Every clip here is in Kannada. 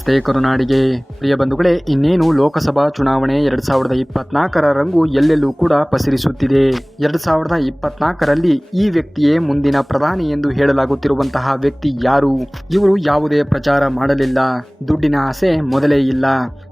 ನಮಸ್ತೆ ಕರುನಾಡಿಗೆ. ಪ್ರಿಯ ಬಂಧುಗಳೇ, ಇನ್ನೇನು ಲೋಕಸಭಾ ಚುನಾವಣೆ ಎರಡ್ ಸಾವಿರದ ಇಪ್ಪತ್ನಾಲ್ಕರ ರಂಗು ಎಲ್ಲೆಲ್ಲೂ ಕೂಡ ಪಸರಿಸುತ್ತಿದೆ. ಎರಡ್ ಸಾವಿರದ ಇಪ್ಪತ್ನಾಲ್ಕರಲ್ಲಿ ಈ ವ್ಯಕ್ತಿಯೇ ಮುಂದಿನ ಪ್ರಧಾನಿ ಎಂದು ಹೇಳಲಾಗುತ್ತಿರುವಂತಹ ವ್ಯಕ್ತಿ ಯಾರು? ಇವರು ಯಾವುದೇ ಪ್ರಚಾರ ಮಾಡಲಿಲ್ಲ. ದುಡ್ಡಿನ ಆಸೆ ಮೊದಲೇ ಇಲ್ಲ.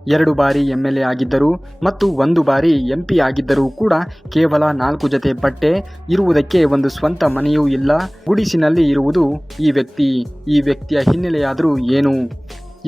ಎರಡು ಬಾರಿ ಎಂ ಎಲ್ ಎ ಆಗಿದ್ದರು ಮತ್ತು ಒಂದು ಬಾರಿ ಎಂ ಪಿ ಆಗಿದ್ದರೂ ಕೂಡ ಕೇವಲ ನಾಲ್ಕು ಜೊತೆ ಬಟ್ಟೆ, ಇರುವುದಕ್ಕೆ ಒಂದು ಸ್ವಂತ ಮನೆಯೂ ಇಲ್ಲ. ಗುಡಿಸಿನಲ್ಲಿ ಇರುವುದು ಈ ವ್ಯಕ್ತಿ. ಈ ವ್ಯಕ್ತಿಯ ಹಿನ್ನೆಲೆಯಾದರೂ ಏನು?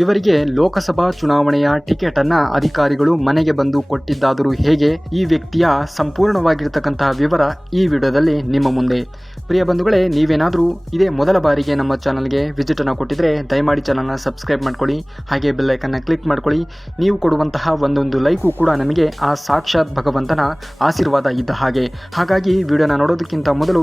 ಇವರಿಗೆ ಲೋಕಸಭಾ ಚುನಾವಣೆಯ ಟಿಕೆಟ್ ಅನ್ನ ಅಧಿಕಾರಿಗಳು ಮನೆಗೆ ಬಂದು ಕೊಟ್ಟಿದ್ದಾದರೂ ಹೇಗೆ? ಈ ವ್ಯಕ್ತಿಯ ಸಂಪೂರ್ಣವಾಗಿರ್ತಕ್ಕಂತಹ ವಿವರ ಈ ವಿಡಿಯೋದಲ್ಲಿ ನಿಮ್ಮ ಮುಂದೆ. ಪ್ರಿಯ ಬಂಧುಗಳೇ, ನೀವೇನಾದರೂ ಇದೇ ಮೊದಲ ಬಾರಿಗೆ ನಮ್ಮ ಚಾನಲ್ಗೆ ವಿಸಿಟ್ ಅನ್ನು ಕೊಟ್ಟಿದ್ರೆ ದಯಮಾಡಿ ಚಾನಲ್ನ ಸಬ್ಸ್ಕ್ರೈಬ್ ಮಾಡ್ಕೊಳ್ಳಿ, ಹಾಗೆ ಬೆಲ್ಲೈಕನ್ನ ಕ್ಲಿಕ್ ಮಾಡ್ಕೊಳ್ಳಿ. ನೀವು ಕೊಡುವಂತಹ ಒಂದೊಂದು ಲೈಕು ಕೂಡ ನಮಗೆ ಆ ಸಾಕ್ಷಾತ್ ಭಗವಂತನ ಆಶೀರ್ವಾದ ಇದ್ದ ಹಾಗೆ. ಹಾಗಾಗಿ ವಿಡಿಯೋನ ನೋಡೋದಕ್ಕಿಂತ ಮೊದಲು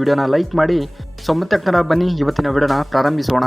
ವಿಡಿಯೋನ ಲೈಕ್ ಮಾಡಿ ಸೊ ಬನ್ನಿ. ಇವತ್ತಿನ ವಿಡಿಯೋನ ಪ್ರಾರಂಭಿಸೋಣ.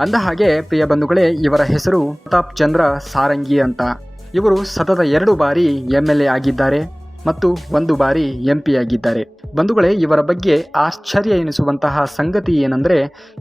ಅಂದ ಹಾಗೆ ಪ್ರಿಯ ಬಂಧುಗಳೇ, ಇವರ ಹೆಸರು ಪ್ರತಾಪ್ ಚಂದ್ರ ಸಾರಂಗಿ ಅಂತ. ಇವರು ಸತತ ಎರಡು ಬಾರಿ ಎಂ ಎಲ್ ಎ ಆಗಿದ್ದಾರೆ ಮತ್ತು ಒಂದು ಬಾರಿ ಎಂ ಪಿ ಆಗಿದ್ದಾರೆ. ಬಂಧುಗಳೇ, ಇವರ ಬಗ್ಗೆ ಆಶ್ಚರ್ಯ ಎನಿಸುವಂತಹ ಸಂಗತಿ ಏನಂದರೆ,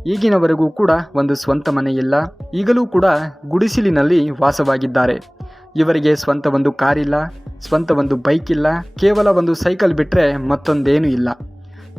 ಈಗಿನವರೆಗೂ ಕೂಡ ಒಂದು ಸ್ವಂತ ಮನೆಯಿಲ್ಲ ಈಗಲೂ ಕೂಡ ಗುಡಿಸಿಲಿನಲ್ಲಿ ವಾಸವಾಗಿದ್ದಾರೆ. ಇವರಿಗೆ ಸ್ವಂತ ಒಂದು ಕಾರಿಲ್ಲ, ಸ್ವಂತ ಒಂದು ಬೈಕ್ ಇಲ್ಲ, ಕೇವಲ ಒಂದು ಸೈಕಲ್ ಬಿಟ್ಟರೆ ಮತ್ತೊಂದೇನೂ ಇಲ್ಲ.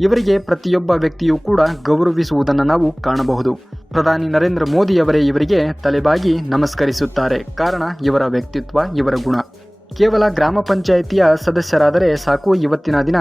ಇವರಿಗೆ ಪ್ರತಿಯೊಬ್ಬ ವ್ಯಕ್ತಿಯೂ ಕೂಡ ಗೌರವಿಸುವುದನ್ನು ನಾವು ಕಾಣಬಹುದು. ಪ್ರಧಾನಿ ನರೇಂದ್ರ ಮೋದಿಯವರೇ ಇವರಿಗೆ ತಲೆಬಾಗಿ ನಮಸ್ಕರಿಸುತ್ತಾರೆ. ಕಾರಣ ಇವರ ವ್ಯಕ್ತಿತ್ವ, ಇವರ ಗುಣ. ಕೇವಲ ಗ್ರಾಮ ಪಂಚಾಯಿತಿಯ ಸದಸ್ಯರಾದರೆ ಸಾಕು ಇವತ್ತಿನ ದಿನ.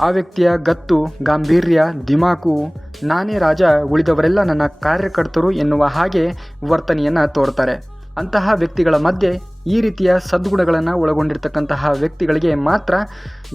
ಆ ವ್ಯಕ್ತಿಯ ಗತ್ತು, ಗಾಂಭೀರ್ಯ, ದಿಮಾಕು, ನಾನೇ ರಾಜ ಉಳಿದವರೆಲ್ಲ ನನ್ನ ಕಾರ್ಯಕರ್ತರು ಎನ್ನುವ ಹಾಗೆ ವರ್ತನೆಯನ್ನು ತೋರ್ತಾರೆ. ಅಂತಹ ವ್ಯಕ್ತಿಗಳ ಮಧ್ಯೆ ಈ ರೀತಿಯ ಸದ್ಗುಣಗಳನ್ನು ಒಳಗೊಂಡಿರ್ತಕ್ಕಂತಹ ವ್ಯಕ್ತಿಗಳಿಗೆ ಮಾತ್ರ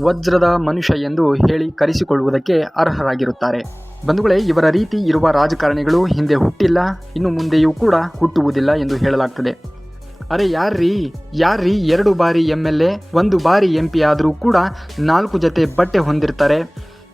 ವಜ್ರದ ಮನುಷ್ಯ ಎಂದು ಹೇಳಿ ಕರೆಸಿಕೊಳ್ಳುವುದಕ್ಕೆ ಅರ್ಹರಾಗಿರುತ್ತಾರೆ. ಬಂಧುಗಳೇ, ಇವರ ರೀತಿ ಇರುವ ರಾಜಕಾರಣಿಗಳು ಹಿಂದೆ ಹುಟ್ಟಿಲ್ಲ, ಇನ್ನು ಮುಂದೆಯೂ ಕೂಡ ಹುಟ್ಟುವುದಿಲ್ಲ ಎಂದು ಹೇಳಲಾಗ್ತದೆ. ಅರೆ ಯಾರ್ರೀ ಯಾರ್ರೀ ಎರಡು ಬಾರಿ ಎಂ ಎಲ್ ಎ ಒಂದು ಬಾರಿ ಎಂ ಪಿ ಆದರೂ ಕೂಡ ನಾಲ್ಕು ಜೊತೆ ಬಟ್ಟೆ ಹೊಂದಿರ್ತಾರೆ.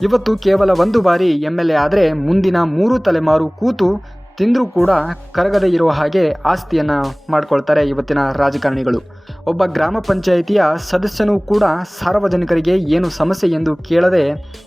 ಇವತ್ತು ಕೇವಲ ಒಂದು ಬಾರಿ ಎಂ ಎಲ್ ಎ ಆದರೆ ಮುಂದಿನ ಮೂರು ತಲೆಮಾರು ಕೂತು ತಿಂದರೂ ಕೂಡ ಕರಗದೆ ಇರುವ ಹಾಗೆ ಆಸ್ತಿಯನ್ನು ಮಾಡ್ಕೊಳ್ತಾರೆ ಇವತ್ತಿನ ರಾಜಕಾರಣಿಗಳು. ಒಬ್ಬ ಗ್ರಾಮ ಪಂಚಾಯಿತಿಯ ಸದಸ್ಯನೂ ಕೂಡ ಸಾರ್ವಜನಿಕರಿಗೆ ಏನು ಸಮಸ್ಯೆ ಎಂದು ಕೇಳದೆ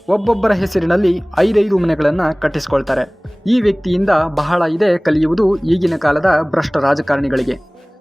ಒಬ್ಬೊಬ್ಬರ ಹೆಸರಿನಲ್ಲಿ ಐದೈದು ಮನೆಗಳನ್ನು ಕಟ್ಟಿಸಿಕೊಳ್ತಾರೆ. ಈ ವ್ಯಕ್ತಿಯಿಂದ ಬಹಳ ಇದೆ ಕಲಿಯುವುದು ಈಗಿನ ಕಾಲದ ಭ್ರಷ್ಟ ರಾಜಕಾರಣಿಗಳಿಗೆ.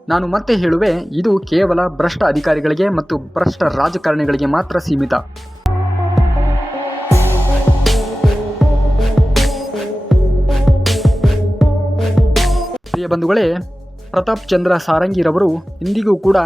ನಾನು ಮತ್ತೆ ಹೇಳುವೆ, ಇದು ಕೇವಲ ಭ್ರಷ್ಟ ಅಧಿಕಾರಿಗಳಿಗೆ ಮತ್ತು ಭ್ರಷ್ಟ ರಾಜಕಾರಣಿಗಳಿಗೆ ಮಾತ್ರ ಸೀಮಿತ. ಪ್ರಿಯ ಬಂಧುಗಳೇ, ಪ್ರತಾಪ್ ಚಂದ್ರ ಸಾರಂಗಿರವರು ಇಂದಿಗೂ ಕೂಡ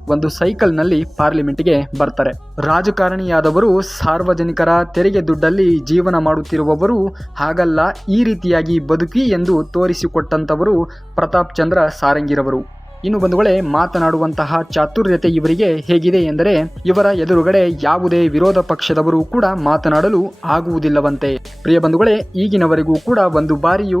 ಒಂದು ಸೈಕಲ್ನಲ್ಲಿ ಪಾರ್ಲಿಮೆಂಟ್ಗೆ ಬರ್ತಾರೆ. ರಾಜಕಾರಣಿಯಾದವರು ಸಾರ್ವಜನಿಕರ ತೆರಿಗೆ ದುಡ್ಡಲ್ಲಿ ಜೀವನ ಮಾಡುತ್ತಿರುವವರು ಹಾಗಲ್ಲ, ಈ ರೀತಿಯಾಗಿ ಬದುಕಿ ಎಂದು ತೋರಿಸಿಕೊಟ್ಟಂಥವರು ಪ್ರತಾಪ್ ಚಂದ್ರ ಸಾರಂಗಿರವರು. ಇನ್ನು ಬಂಧುಗಳೇ, ಮಾತನಾಡುವಂತಹ ಚಾತುರ್ಯತೆ ಇವರಿಗೆ ಹೇಗಿದೆ ಎಂದರೆ, ಇವರ ಎದುರುಗಡೆ ಯಾವುದೇ ವಿರೋಧ ಪಕ್ಷದವರು ಕೂಡ ಮಾತನಾಡಲು ಆಗುವುದಿಲ್ಲವಂತೆ. ಪ್ರಿಯ ಬಂಧುಗಳೇ, ಈಗಿನವರೆಗೂ ಕೂಡ ಒಂದು ಬಾರಿಯೂ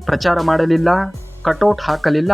ಪ್ರಚಾರ ಮಾಡಲಿಲ್ಲ. ಕಟೌಟ್ ಹಾಕಲಿಲ್ಲ.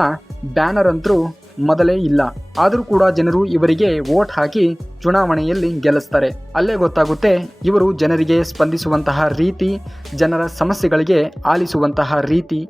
ಬ್ಯಾನರ್ ಅಂತರೂ ಮೊದಲೇ ಇಲ್ಲ. ಆದರೂ ಕೂಡ ಜನರು ಇವರಿಗೆ ವೋಟ್ ಹಾಕಿ ಚುನಾವಣೆಯಲ್ಲಿ ಗೆಲ್ಲಿಸ್ತಾರೆ. ಅಲ್ಲೇ ಗೊತ್ತಾಗುತ್ತೆ, ಇವರು ಜನರಿಗೆ ಸ್ಪಂದಿಸುವಂತಹ ರೀತಿ, ಜನರ ಸಮಸ್ಯೆಗಳಿಗೆ ಆಲಿಸುವಂತಹ ರೀತಿ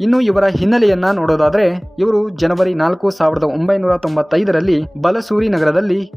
ಇನ್ನು ಇವರ ಹಿನ್ನೆಲೆಯನ್ನ ನೋಡೋದಾದ್ರೆ, ಇವರು ಜನವರಿ ನಾಲ್ಕು ಸಾವಿರದ ಒಂಬೈನೂರ ತೊಂಬತ್ತೈದರಲ್ಲಿ ಬಲಸೂರಿ ನಗರದಲ್ಲಿ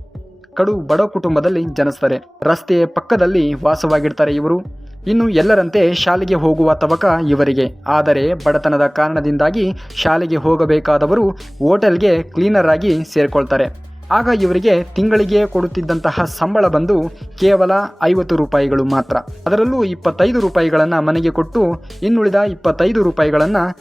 ಕಡು ಬಡ ಕುಟುಂಬದಲ್ಲಿ ಜನಿಸ್ತಾರೆ. ರಸ್ತೆಯ ಪಕ್ಕದಲ್ಲಿ ವಾಸವಾಗಿರ್ತಾರೆ ಇವರು. ಇನ್ನು ಎಲ್ಲರಂತೆ ಶಾಲೆಗೆ ಹೋಗುವ ತವಕ ಇವರಿಗೆ. ಆದರೆ ಬಡತನದ ಕಾರಣದಿಂದಾಗಿ ಶಾಲೆಗೆ ಹೋಗಬೇಕಾದವರು ಹೋಟೆಲ್ಗೆ ಕ್ಲೀನರ್ ಆಗಿ ಸೇರಿಕೊಳ್ತಾರೆ. ಆಗ ಇವರಿಗೆ ತಿಂಗಳಿಗೆ ಕೊಡುತ್ತಿದ್ದಂತಹ ಸಂಬಳ ಬಂದು ಕೇವಲ ಐವತ್ತು ರೂಪಾಯಿಗಳು ಮಾತ್ರ. ಅದರಲ್ಲೂ ಇಪ್ಪತ್ತೈದು ರೂಪಾಯಿಗಳನ್ನು ಮನೆಗೆ ಕೊಟ್ಟು ಇನ್ನುಳಿದ ಇಪ್ಪತ್ತೈದು ರೂಪಾಯಿಗಳನ್ನು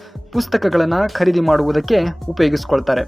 ಪುಸ್ತಕಗಳನ್ನು ಖರೀದಿ ಮಾಡುವುದಕ್ಕೆ ಉಪಯೋಗಿಸ್ಕೊಳ್ತಾರೆ.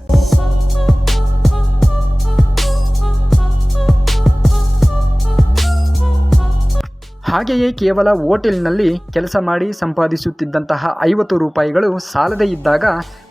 ಹಾಗೆಯೇ ಕೇವಲ ಹೋಟೆಲ್ನಲ್ಲಿ ಕೆಲಸ ಮಾಡಿ ಸಂಪಾದಿಸುತ್ತಿದ್ದಂತಹ ಐವತ್ತು ರೂಪಾಯಿಗಳು ಸಾಲದೇ ಇದ್ದಾಗ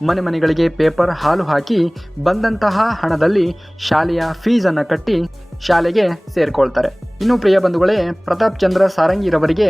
ಮನೆ ಮನೆಗಳಿಗೆ ಪೇಪರ್ ಹಾಲು ಹಾಕಿ ಬಂದಂತಹ ಹಣದಲ್ಲಿ ಶಾಲೆಯ ಫೀಸನ್ನು ಕಟ್ಟಿ ಶಾಲೆಗೆ ಸೇರಿಕೊಳ್ತಾರೆ. ಇನ್ನು ಪ್ರಿಯ ಬಂಧುಗಳೇ, ಪ್ರತಾಪ್ ಚಂದ್ರ ಸಾರಂಗಿರವರಿಗೆ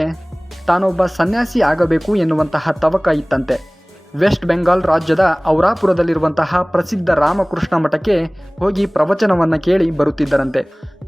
ತಾನೊಬ್ಬ ಸನ್ಯಾಸಿ ಆಗಬೇಕು ಎನ್ನುವಂತಹ ತವಕ ಇತ್ತಂತೆ. ವೆಸ್ಟ್ ಬೆಂಗಾಲ್ ರಾಜ್ಯದ ಔರಾಪುರದಲ್ಲಿರುವಂತಹ ಪ್ರಸಿದ್ಧ ರಾಮಕೃಷ್ಣ ಮಠಕ್ಕೆ ಹೋಗಿ ಪ್ರವಚನವನ್ನು ಕೇಳಿ ಬರುತ್ತಿದ್ದರಂತೆ.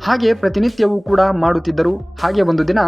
ಹಾಗೆ ಪ್ರತಿನಿತ್ಯವೂ ಕೂಡ ಮಾಡುತ್ತಿದ್ದರು. ಹಾಗೆ ಒಂದು ದಿನ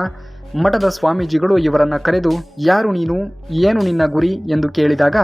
ಮಠದ ಸ್ವಾಮೀಜಿಗಳು ಇವರನ್ನು ಕರೆದು, ಯಾರು ನೀನು? ಏನು ನಿನ್ನ ಗುರಿ? ಎಂದು ಕೇಳಿದಾಗ,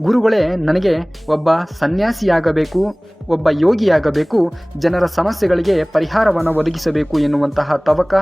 ಗುರುಗಳೇ, ನನಗೆ ಒಬ್ಬ ಸನ್ಯಾಸಿಯಾಗಬೇಕು, ಒಬ್ಬ ಯೋಗಿಯಾಗಬೇಕು, ಜನರ ಸಮಸ್ಯೆಗಳಿಗೆ ಪರಿಹಾರವನ್ನು ಒದಗಿಸಬೇಕು ಎನ್ನುವಂತಹ ತವಕ,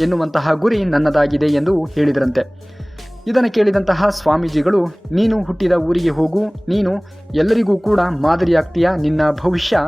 ಎನ್ನುವಂತಹ ಗುರಿ ನನ್ನದಾಗಿದೆ ಎಂದು ಹೇಳಿದರಂತೆ. ಇದನ್ನು ಕೇಳಿದಂತಹ ಸ್ವಾಮೀಜಿಗಳು, ನೀನು ಹುಟ್ಟಿದ ಊರಿಗೆ ಹೋಗು, ನೀನು ಎಲ್ಲರಿಗೂ ಕೂಡ ಮಾದರಿಯಾಗ್ತೀಯ, ನಿನ್ನ ಭವಿಷ್ಯ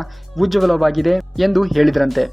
ಉಜ್ವಲವಾಗಿದೆ ಎಂದು ಹೇಳಿದರಂತೆ.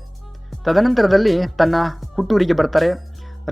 ತದನಂತರದಲ್ಲಿ ತನ್ನ ಹುಟ್ಟೂರಿಗೆ ಬರ್ತಾರೆ,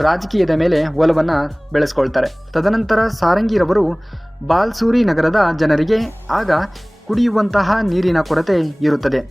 ರಾಜಕೀಯದ ಮೇಲೆ ಒಲವನ್ನು ಬೆಳೆಸ್ಕೊಳ್ತಾರೆ. ತದನಂತರ ಸಾರಂಗಿರವರು ಬಾಲ್ಸೂರಿ ನಗರದ ಜನರಿಗೆ ಆಗ ಕುಡಿಯುವಂತಹ ನೀರಿನ ಕೊರತೆ ಇರುತ್ತದೆ.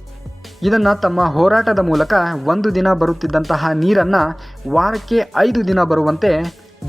ಇದನ್ನು ತಮ್ಮ ಹೋರಾಟದ ಮೂಲಕ ಒಂದು ದಿನ ಬರುತ್ತಿದ್ದಂತಹ ನೀರನ್ನು ವಾರಕ್ಕೆ ಐದು ದಿನ ಬರುವಂತೆ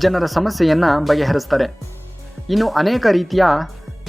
ಜನರ ಸಮಸ್ಯೆಯನ್ನು ಬಗೆಹರಿಸ್ತಾರೆ. ಇನ್ನು ಅನೇಕ ರೀತಿಯ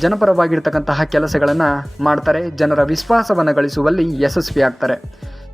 ಜನಪರವಾಗಿರ್ತಕ್ಕಂತಹ ಕೆಲಸಗಳನ್ನು ಮಾಡ್ತಾರೆ, ಜನರ ವಿಶ್ವಾಸವನ್ನು ಗಳಿಸುವಲ್ಲಿ ಯಶಸ್ವಿಯಾಗ್ತಾರೆ.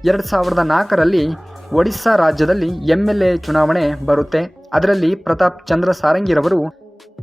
ಎರಡು ಸಾವಿರದ ನಾಲ್ಕರಲ್ಲಿ ಒಡಿಸ್ಸಾ ರಾಜ್ಯದಲ್ಲಿ ಎಂ ಎಲ್ ಎ ಚುನಾವಣೆ ಬರುತ್ತೆ. ಅದರಲ್ಲಿ ಪ್ರತಾಪ್ ಚಂದ್ರ ಸಾರಂಗಿರವರು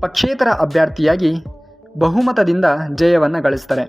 ಪಕ್ಷೇತರ ಅಭ್ಯರ್ಥಿಯಾಗಿ ಬಹುಮತದಿಂದ ಜಯವನ್ನು ಗಳಿಸ್ತಾರೆ.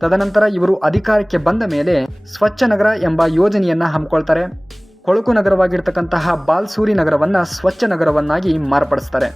ತದನಂತರ ಇವರು ಅಧಿಕಾರಕ್ಕೆ ಬಂದ ಮೇಲೆ ಸ್ವಚ್ಛ ನಗರ ಎಂಬ ಯೋಜನೆಯನ್ನ ಹಮ್ಮಿಕೊಳ್ತಾರೆ. ಕೊಳಕು ನಗರವಾಗಿರ್ತಕ್ಕಂತಹ ಬಾಲ್ಸೂರಿ ನಗರವನ್ನ ಸ್ವಚ್ಛ ನಗರವನ್ನಾಗಿ ಮಾರ್ಪಡಿಸ್ತಾರೆ.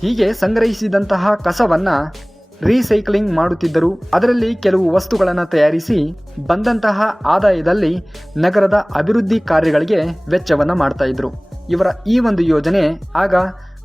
ಹೀಗೆ ಸಂಗ್ರಹಿಸಿದಂತಹ ಕಸವನ್ನ ರೀಸೈಕ್ಲಿಂಗ್ ಮಾಡುತ್ತಿದ್ದರು. ಅದರಲ್ಲಿ ಕೆಲವು ವಸ್ತುಗಳನ್ನು ತಯಾರಿಸಿ ಬಂದಂತಹ ಆದಾಯದಲ್ಲಿ ನಗರದ ಅಭಿವೃದ್ಧಿ ಕಾರ್ಯಗಳಿಗೆ ವೆಚ್ಚವನ್ನು ಮಾಡ್ತಾ ಇದ್ರು. ಇವರ ಈ ಒಂದು ಯೋಜನೆ ಆಗ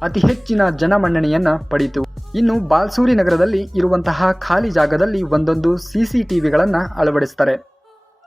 ಅತಿ ಹೆಚ್ಚಿನ ಜನಮನ್ನಣೆಯನ್ನು ಪಡೆಯಿತು ಇನ್ನು ಬಾಲ್ಸೂರಿ ನಗರದಲ್ಲಿ ಇರುವಂತಹ ಖಾಲಿ ಜಾಗದಲ್ಲಿ ಒಂದೊಂದು ಸಿ ಸಿ ಟಿವಿಗಳನ್ನು ಅಳವಡಿಸ್ತಾರೆ.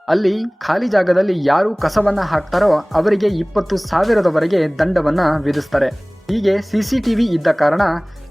ಅಲ್ಲಿ ಖಾಲಿ ಜಾಗದಲ್ಲಿ ಯಾರು ಕಸವನ್ನ ಹಾಕ್ತಾರೋ ಅವರಿಗೆ ಇಪ್ಪತ್ತು ಸಾವಿರದವರೆಗೆ ದಂಡವನ್ನ ವಿಧಿಸ್ತಾರೆ. ಹೀಗೆ ಸಿಸಿಟಿವಿ ಇದ್ದ ಕಾರಣ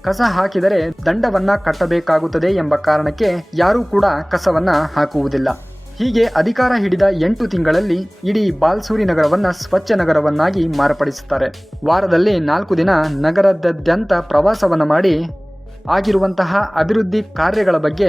ಕಸ ಹಾಕಿದರೆ ದಂಡವನ್ನ ಕಟ್ಟಬೇಕಾಗುತ್ತದೆ ಎಂಬ ಕಾರಣಕ್ಕೆ ಯಾರೂ ಕೂಡ ಕಸವನ್ನ ಹಾಕುವುದಿಲ್ಲ. ಹೀಗೆ ಅಧಿಕಾರ ಹಿಡಿದ ಎಂಟು ತಿಂಗಳಲ್ಲಿ ಇಡೀ ಬಾಲ್ಸೂರಿ ನಗರವನ್ನು ಸ್ವಚ್ಛ ನಗರವನ್ನಾಗಿ ಮಾರ್ಪಡಿಸುತ್ತಾರೆ. ವಾರದಲ್ಲಿ ನಾಲ್ಕು ದಿನ ನಗರದಾದ್ಯಂತ ಪ್ರವಾಸವನ್ನು ಮಾಡಿ ಆಗಿರುವಂತಹ ಅಭಿವೃದ್ಧಿ ಕಾರ್ಯಗಳ ಬಗ್ಗೆ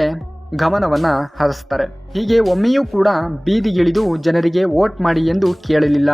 ಗಮನವನ್ನ ಹರಿಸ್ತಾರೆ. ಹೀಗೆ ಒಮ್ಮೆಯೂ ಕೂಡ ಬೀದಿಗಿಳಿದು ಜನರಿಗೆ ವೋಟ್ ಮಾಡಿ ಎಂದು ಕೇಳಲಿಲ್ಲ.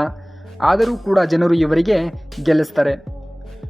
ಆದರೂ ಕೂಡ ಜನರು ಇವರಿಗೆ ಗೆಲ್ಲಿಸ್ತಾರೆ.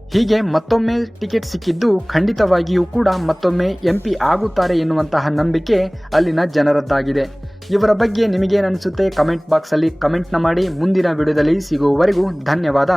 ಹೀಗೆ ಮತ್ತೊಮ್ಮೆ ಟಿಕೆಟ್ ಸಿಕ್ಕಿದ್ದು ಖಂಡಿತವಾಗಿಯೂ ಕೂಡ ಮತ್ತೊಮ್ಮೆ ಎಂ ಆಗುತ್ತಾರೆ ಎನ್ನುವಂತಹ ನಂಬಿಕೆ ಅಲ್ಲಿನ ಜನರದ್ದಾಗಿದೆ. ಇವರ ಬಗ್ಗೆ ನಿಮಗೇನಿಸುತ್ತೆ ಕಮೆಂಟ್ ಬಾಕ್ಸಲ್ಲಿ ಕಮೆಂಟ್ನ ಮಾಡಿ ಮುಂದಿನ ವಿಡಿಯೋದಲ್ಲಿ ಸಿಗುವವರೆಗೂ ಧನ್ಯವಾದ.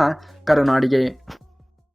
ಕರುನಾಡಿಗೆ.